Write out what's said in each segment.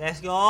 let's go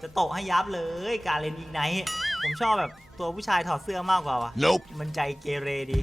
จะโตะให้ยับเลยการเล่นอีกไนท์ผมชอบแบบตัวผู้ชายถอดเสื้อมากกว่าว่ะ Nope. มันใจเกเรดี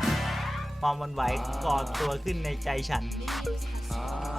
ความวันไหวกอดตัวขึ้นในใจฉัน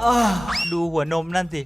เอ้อดูหัวนมนั่นสิ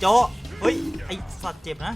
โจะเฮ้ย ไอสัตว์เจ็บนะ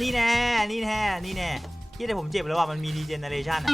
นี่แน่ นี่แน่ นี่แน่เฮียแต่ผมเจ็บแล้วว่ะมันมีดีเจเนเรชันอะ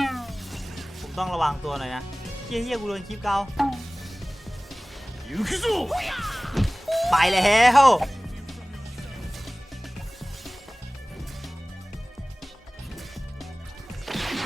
ผมต้องระวังตัวหน่อยนะเฮียเฮียกูโดนคลิปเกาไปแล้ว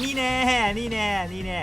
นี่แน่นี่แน่นี่แน่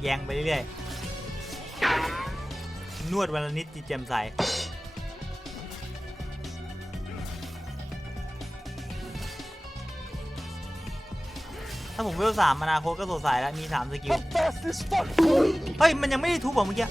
แยงไปเรื่อยๆนวดวันละนิดจิตแจ่มใสาผมเวลสามมานาโคตก็สดใสแล้วมีสามสกิล Fast as fuck. เฮ้ย มันยังไม่ได้ทุบเหรอเมื่อกี้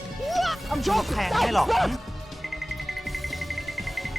I'm ทุบแทงไม่หรอกหึ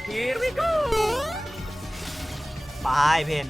Here we go. ไปเพน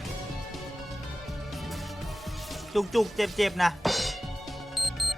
จุกจุกเจ็บเจ็บๆนะ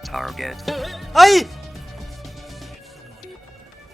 Target. เฮ้ย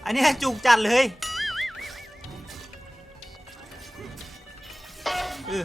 อันเนี้ยจุกจัดเลยเออ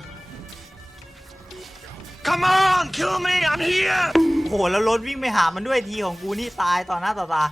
Come on, kill me, I'm here! โอ้โหแล้วรถวิ่งไปหามันด้วยทีของกูนี่ตายต่อหน้าต่อตา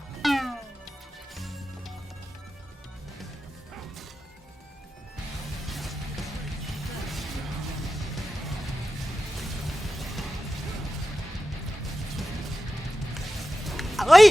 เฮ้ย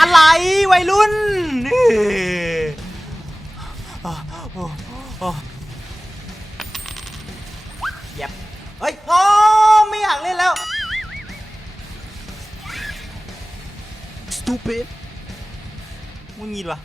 อะไรวัยรุ่น Stupid. มึงงีดวะ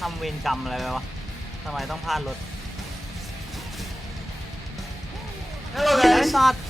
ทำเวรกรรมอะไรไปวะทำไมต้องพลาดรถไอ้สัตว์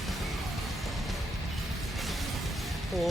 โอ้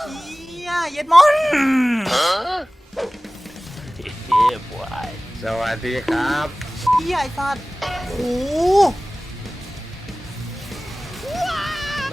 เชี่ยเย็ดมอนสวัสดีครับ เชี่ยไอ้สัตว์โอ้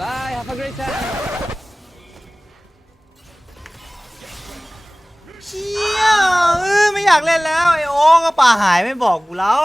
Bye. Have a great time. เชี่ยเออไม่อยากเล่นแล้วไอโอ้ก็ป่าหายไม่บอกกูแล้ว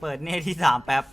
เปิดเนตที่สามแป๊บ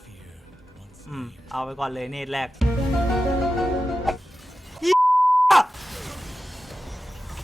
อืม เอาไปก่อนเลยเนตแรก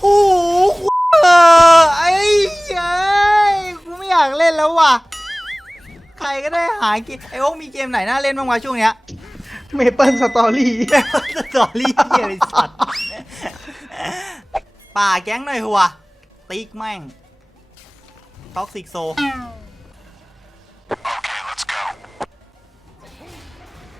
โอ้โหเออไอ้เย้ยกูไม่อยากเล่นแล้วว่ะ ใครก็ได้หาเกมไอ้โอ๊กมีเกมไหนน่าเล่นบ้างวะช่วงเนี้ยเมเปิลสตอรี่สตอรี่เฮียไอ้สัตว์ป่าแก๊งหน่อยหัว ติ๊กแม่งท็อกซิกโซ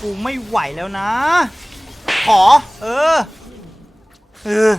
กูไม่ไหวแล้วนะ ขอ เออ เออ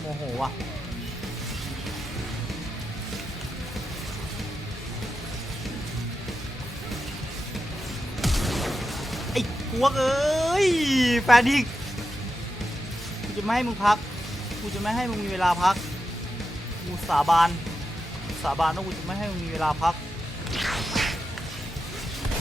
โมโหว่ะไอ้พวกเอ้ยแฟนดิกกูจะไม่ให้มึงพัก กูจะไม่ให้มึงมีเวลาพัก กูสาบาน สาบานว่ากูจะไม่ให้มึงมีเวลาพัก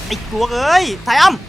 ไอ้พวกเอ้ยไทอัมอ้า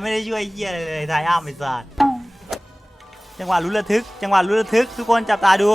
ไม่ได้ช่วยเฮียอะไรเลยไทอัมไอ้สัสจังหวะลุ้นระทึก จังหวะลุ้นระทึก ทุกคนจับตาดู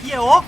เฮียโอ๊ก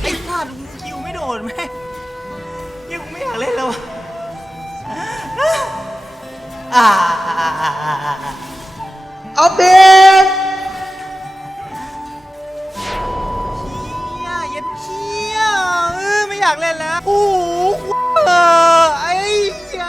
ไอ้สัตว์มึงสกิลไม่โดนไหมยังไม่อยากเล่นแล้วอะ อ่าอัปเดตเชี่ยเย็ดเชี่ยเออไม่อยากเล่นแล้วโอ้โหเออไอ้เหี้ย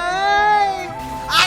อ้า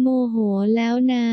โมโหแล้วนะ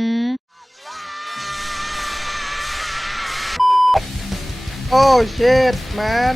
โอ้เชิดแมน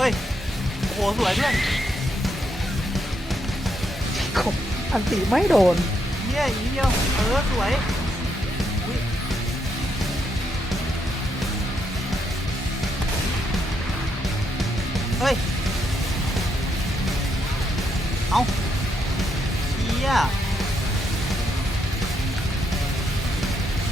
ฮ้ย โอ้โห สวยเพื่อนอันติไม่โดน เยี่ยอีกนิดเดียว เออ สวยอุ๊ยเฮ้ย เอาเชี่ย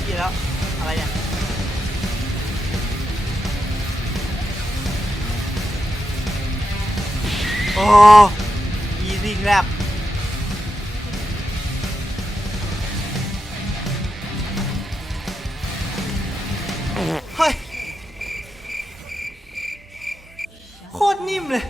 เชี่ยแล้ว อะไรเนี่ย โอ้อีซิงแลบเฮ้ย โคตรนิ่มเลย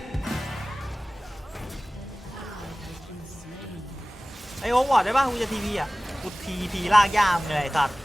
ไอโอวอร์ดได้ป่ะกูจะทีพีอะกูทีพีลากย่ามเลยสัตว์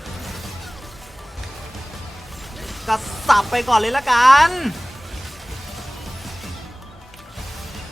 กระสับไปก่อนเลยละกัน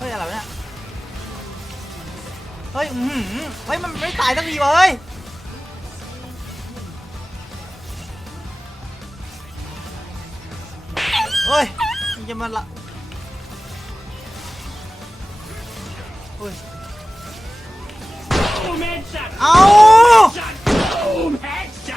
ฮ้ยอะไรวะเนี่ย เฮ้ย อือหือเฮ้ย มันไม่ตายสักทีเฮ้ยเฮ้ย มันจะมาละเฮ้ย เอา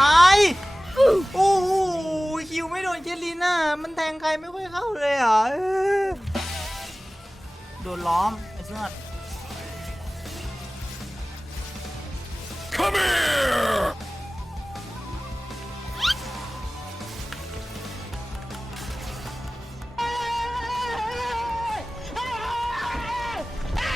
ตาย โอ้โหคิวไม่โดนเจลลิน่ามันแทงใครไม่ค่อยเข้าเลยอะ โดนล้อม Come here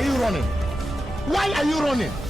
are you running? Why are you running?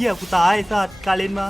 หี้ยกูตายสัตว์การเล่นมา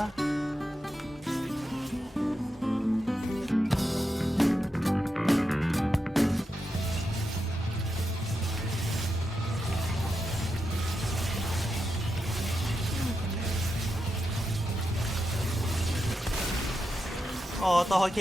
โอ้โตเค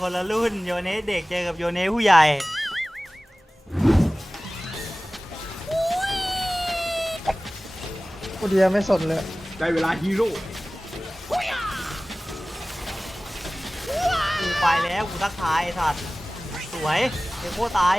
คนละรุ่นโยเนสเด็กเจอกับโยเนสผู้ใหญ่ กูเดียไม่สนเลย ได้เวลาฮีโร่กูไปแล้วกูทักทายไอ้สัตว์สวยเอโคตาย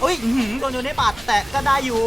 เฮ้ยอื้อหือโดนโยนในปัดแต่ก็ได้อยู่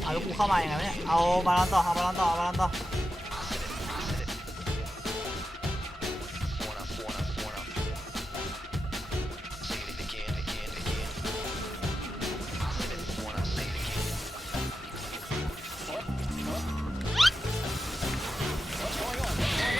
เอาแล้วกูเข้ามายังไงวะเนี่ยเอาบาลานต่อเอาบาลานต่อเอาบาลานต่อ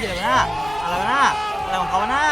เกี่ยวนะอะไรวะนะอะไรของเขาวะนะ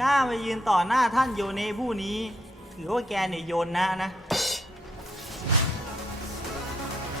กล้ามายืนต่อหน้าท่านโยเนผู้นี้ถือว่าแกเนี่ยโยนนะนะ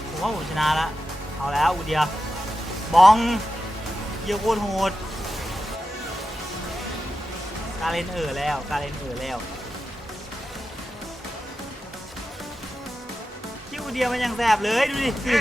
ผมว่าผมชนะละเอาแล้วอูเดียบองเยี่ยโคตรโหดการเล่นเออแล้วการเล่นเออแล้วคิวเดียมันยังแสบเลยดูดิคือ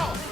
อ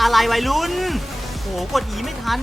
อะไรวัยรุ่นโหกดอีไม่ทัน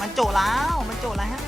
มันโจแล้วมันโจแล้วฮะ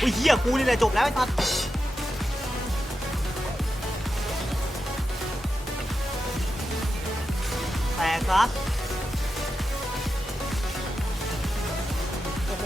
อุ้ยเหี้ยกูนี่แหละจบแล้วไอ้ตัดแตกซะโอ้โห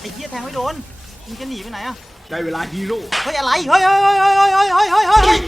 ไอ้เหี้ยแทงไม่โดนมึงจะหนีไปไหนอะ ได้เวลาฮีโร่ เฮ้ย อะไร เฮ้ยเฮ้ยเฮ้ยเฮ้ยเฮ้ยเฮ้ยเฮ้ยเฮ้ยเฮ้ย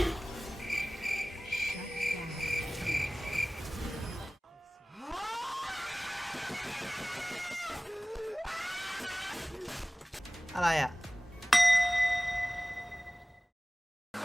อะไรอ่ะ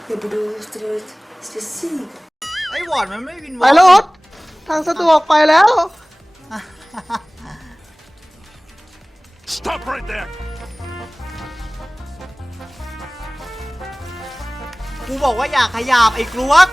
Я буду устраивать здесь синий. ไอ้วอร์ดมันไม่วินว ไปแล้วอดทางสะดวกไปแล้ว Stop right there! กูบอกว่าอยากขยับไอ้กลวก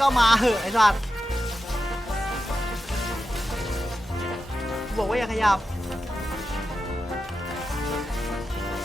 ก็มาเหอะไอ้สัตว์กูบอกว่าอย่าขยับ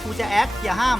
กูจะแอคอย่าห้าม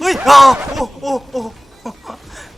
เฮ้ยอ้าวโอ้โอ้โอ้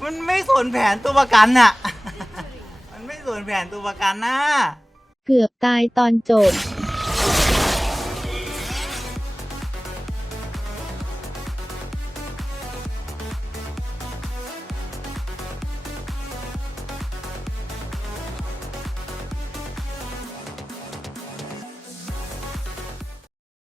มันไม่สนแผนตัวประกันน่ะ มันไม่สนแผนตัวประกันนะ เกือบตายตอนจบ